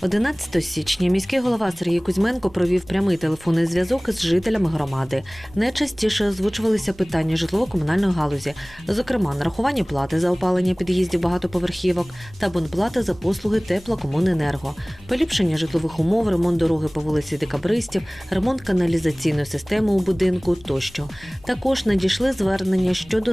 11 січня міський голова Сергій Кузьменко провів прямий телефонний зв'язок із жителями громади. Найчастіше озвучувалися питання житлово-комунальної галузі, зокрема нарахування плати за опалення під'їздів багатоповерхівок та абонплати за послуги теплокомуненерго, поліпшення житлових умов, ремонт дороги по вулиці Декабристів, ремонт каналізаційної системи у будинку тощо. Також надійшли звернення щодо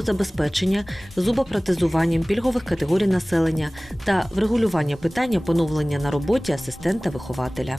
забезпечення зубопротезуванням пільгових категорій населення та врегулювання питання поновлення на роботі асистента вихователя.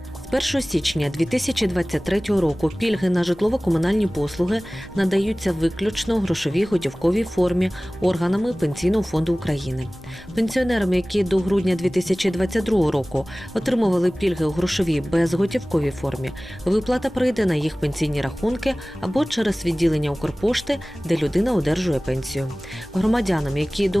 З 1 січня 2023 року пільги на житлово-комунальні послуги надаються виключно в грошовій готівковій формі органами Пенсійного фонду України. Пенсіонерам, які до грудня 2022 року отримували пільги у грошовій безготівковій формі, виплата прийде на їх пенсійні рахунки або через відділення Укрпошти, де людина одержує пенсію. Громадянам, які до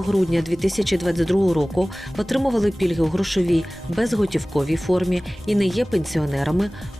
грудня 2022 року отримували пільги у грошовій безготівковій формі і не є пенсіонерами,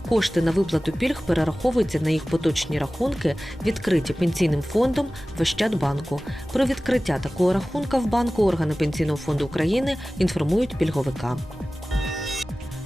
кошти на виплату пільг перераховуються на їх поточні рахунки, відкриті пенсійним фондом в Ощадбанку. Про відкриття такого рахунка в банку органи Пенсійного фонду України інформують пільговика.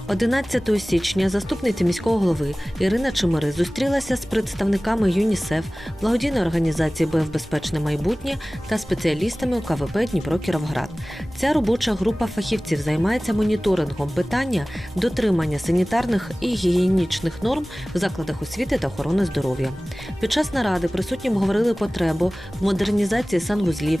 11 січня заступниця міського голови Ірина Чемери зустрілася з представниками ЮНІСЕФ, благодійної організації БФ Безпечне майбутнє та спеціалістами УКВП Дніпро Кіровград. Ця робоча група фахівців займається моніторингом питання дотримання санітарних і гігієнічних норм в закладах освіти та охорони здоров'я. Під час наради присутні обговорили потребу в модернізації санвузлів,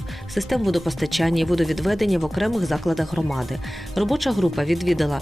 систем водопостачання і водовідведення в окремих закладах громади. Робоча група відвідала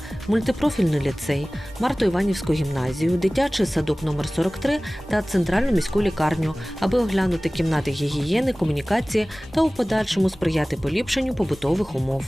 мультипрофільний ліцей, Марто-Іванівську гімназію, дитячий садок номер 43 та центральну міську лікарню, аби оглянути кімнати гігієни, комунікації та у подальшому сприяти поліпшенню побутових умов.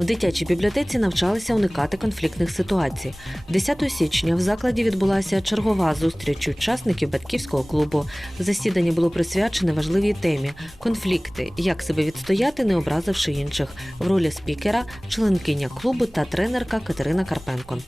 В дитячій бібліотеці навчалися уникати конфліктних ситуацій. 10 січня в закладі відбулася чергова зустріч учасників батьківського клубу. Засідання було присвячене важливій темі конфлікти, як себе відстояти, не образивши інших. В ролі спікера, членкиня клубу та тренерка Катерина Карпенко.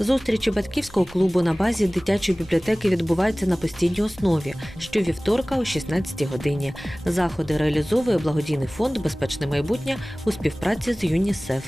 Зустрічі батьківського клубу на базі дитячої бібліотеки відбуваються на постійній основі, щовівторка о 16 годині. Заходи реалізовує благодійний фонд Безпечне майбутнє у співпраці з ЮНІСЕФ.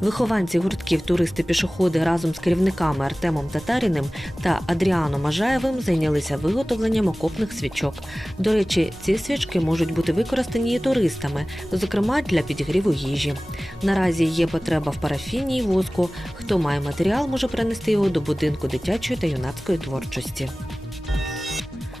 Вихованці гуртків туристи-пішоходи разом з керівниками Артемом Татаріним та Адріаном Ажаєвим зайнялися виготовленням окопних свічок. До речі, ці свічки можуть бути використані і туристами, зокрема для підігріву їжі. Наразі є потреба в парафіні і воску. Хто має матеріал, може принести його до будинку дитячої та юнацької творчості.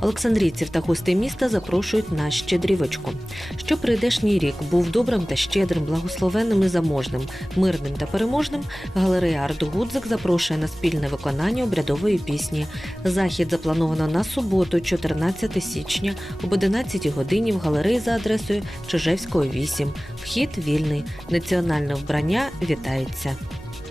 Олександрійців та гостей міста запрошують на щедрівочку. Щоб прийдешній рік був добрим та щедрим, благословенним і заможним, мирним та переможним. Галерея Арт Гудзик запрошує на спільне виконання обрядової пісні. Захід заплановано на суботу, 14 січня, об 11 годині в галереї за адресою Чижевського 8. Вхід вільний. Національне вбрання вітається.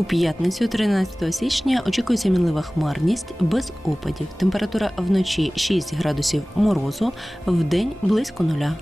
У п'ятницю, 13 січня, очікується мінлива хмарність без опадів. Температура вночі 6 градусів морозу, вдень близько нуля.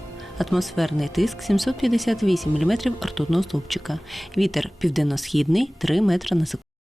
Атмосферний тиск 758 мм ртутного стовпчика. Вітер південно-східний 3 метри на секунду.